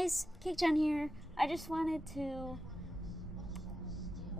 guys, Cake here. I just wanted to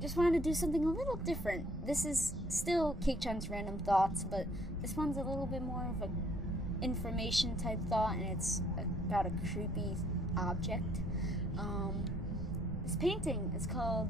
just wanted to do something a little different. This is still Cake random thoughts, but this one's a little bit more of a information type thought, and it's about a creepy object. Um, this painting is called,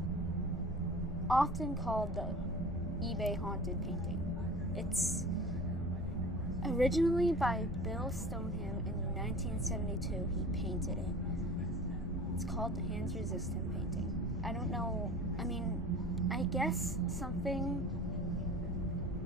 often called the eBay haunted painting. It's originally by Bill Stoneham in 1972. He painted it. It's called the Hands Resist Him painting. I don't know. I mean, I guess something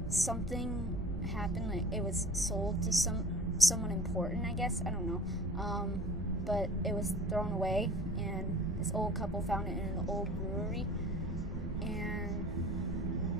something happened. Like it was sold to some someone important. I guess I don't know. Um, but it was thrown away, and this old couple found it in an old brewery, and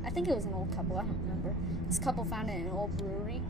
I think it was an old couple. I don't remember. This couple found it in an old brewery,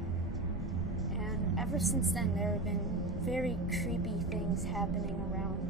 and ever since then there have been very creepy things happening around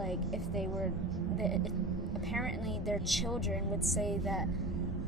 like if they were the, apparently their children would say that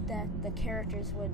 that the characters would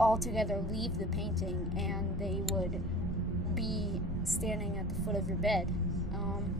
altogether leave the painting and they would be standing at the foot of your bed. Um,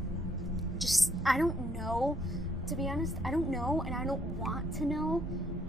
just i don't know to be honest i don't know and i don't want to know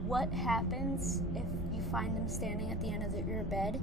what happens if you find them standing at the end of the, your bed.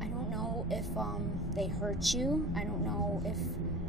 I don't know if um, they hurt you. I don't know if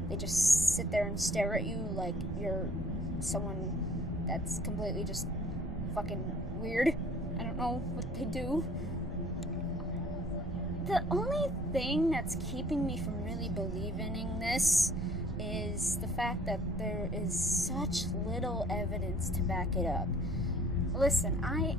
they just sit there and stare at you like you're someone that's completely just fucking weird. I don't know what they do. The only thing that's keeping me from really believing in this is the fact that there is such little evidence to back it up. Listen, I,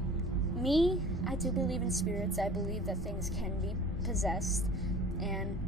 me, I do believe in spirits. I believe that things can be possessed, and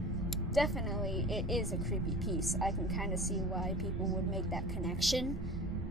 definitely it is a creepy piece. I can kind of see why people would make that connection,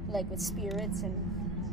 like with spirits, and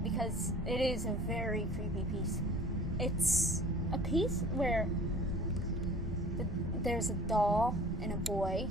because it is a very creepy piece. It's a piece where the, there's a doll and a boy.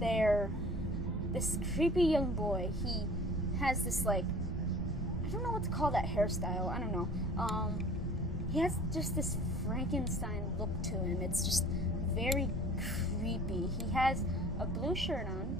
They're this creepy young boy. He has this like I don't know what to call that hairstyle. I don't know. Um, he has just this Frankenstein look to him. It's just very creepy. He has a blue shirt on,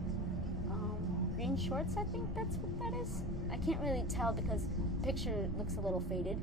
um, green shorts. I think that's what that is. I can't really tell because the picture looks a little faded.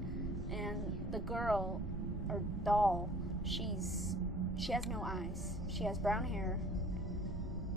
And the girl or doll, she's she has no eyes. She has brown hair,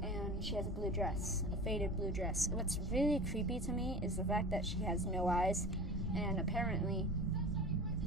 and she has a blue dress, a faded blue dress. What's really creepy to me is the fact that she has no eyes, and apparently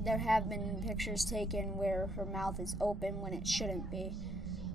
there have been pictures taken where her mouth is open when it shouldn't be.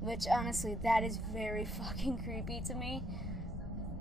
Which honestly, that is very fucking creepy to me.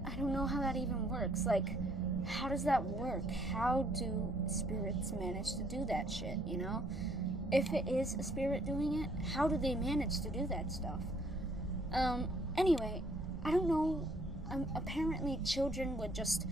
I don't know how that even works. Like, how does that work? How do spirits manage to do that shit, you know? If it is a spirit doing it, how do they manage to do that stuff? Um, anyway, I don't know. Um, apparently, children would just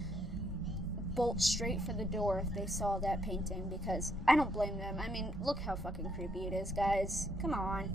bolt straight for the door if they saw that painting because I don't blame them. I mean, look how fucking creepy it is, guys. Come on.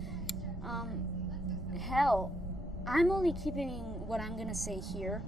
Um, hell, I'm only keeping what I'm gonna say here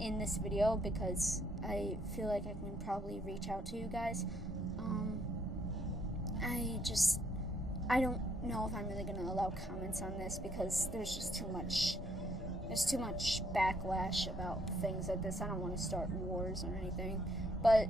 in this video because I feel like I can probably reach out to you guys. Um, I just, I don't know if I'm really gonna allow comments on this because there's just too much, there's too much backlash about things like this. I don't want to start wars or anything, but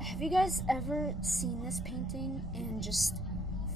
have you guys ever seen this painting and just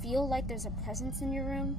feel like there's a presence in your room?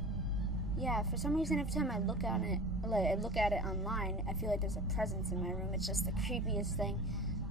Yeah, for some reason, every time I look on it, like I look at it online, I feel like there's a presence in my room. It's just the creepiest thing,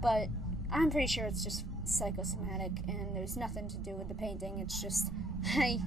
but I'm pretty sure it's just psychosomatic, and there's nothing to do with the painting. It's just I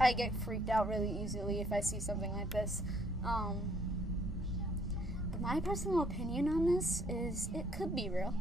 I get freaked out really easily if I see something like this. Um, my personal opinion on this is it could be real.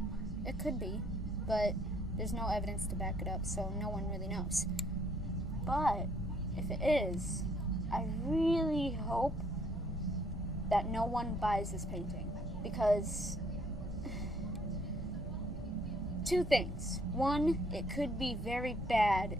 It could be, but there's no evidence to back it up, so no one really knows. But if it is, I really hope that no one buys this painting because two things. One, it could be very bad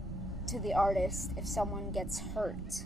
to the artist if someone gets hurt.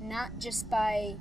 Not just by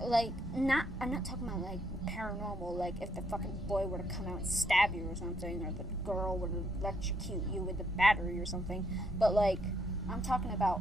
like not I'm not talking about like paranormal, like if the fucking boy were to come out and stab you or something, or the girl would electrocute you with a battery or something. But like I'm talking about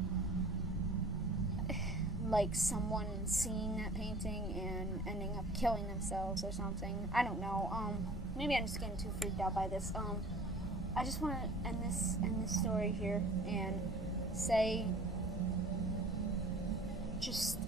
like someone seeing that painting and ending up killing themselves or something. I don't know. Um, maybe I'm just getting too freaked out by this. Um, I just want to end this end this story here and say, just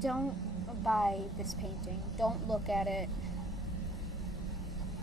don't buy this painting. Don't look at it.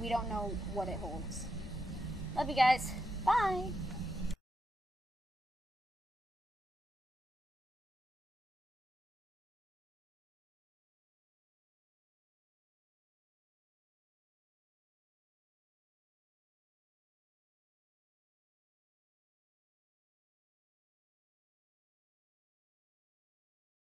We don't know what it holds. Love you guys. Bye.